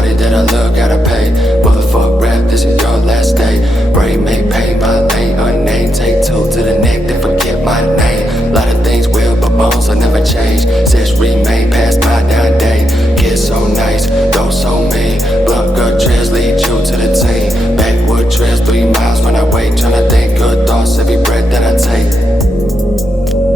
somebody that I love, gotta pay. Motherfuck rap, this is your last day. Brain make pay my lane unnamed. Take two to the neck, then forget my name. Lot of things will, but bones will never change. Says remain past my down day. Get so nice, don't so mean. Blunt gut trails lead you to the team. Backwood trails, three miles when I wait. Tryna think good thoughts every breath that I take.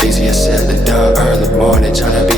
Easier said than done. Early morning, tryna beat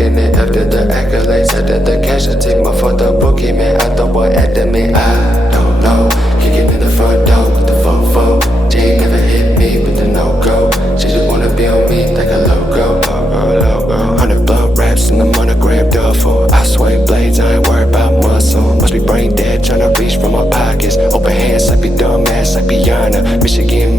it. After the accolades, after the casualty, my for the bookie man. I thought what after me, I don't know. Kicking in the front door with the fofo. Ain't never hit me with the no go. She just wanna be on me like a logo. Logo, logo. Hundred blood raps in the monogram duffel. I swing blades, I ain't worried about muscle. Must be brain dead, tryna reach from my pockets. Open hands, like be dumbass, like Beyonce. Michigan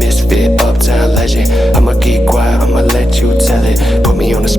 misfit, uptown legend. I'ma keep quiet, I'ma let you tell it.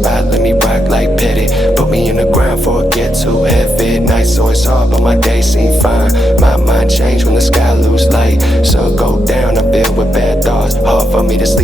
Spot, let me rock like Petty. Put me in the ground for it get too heavy. So it's hard, but my days seem fine. My mind changed when the sky lose light. So go down, I'm filled with bad thoughts. Hard for me to sleep,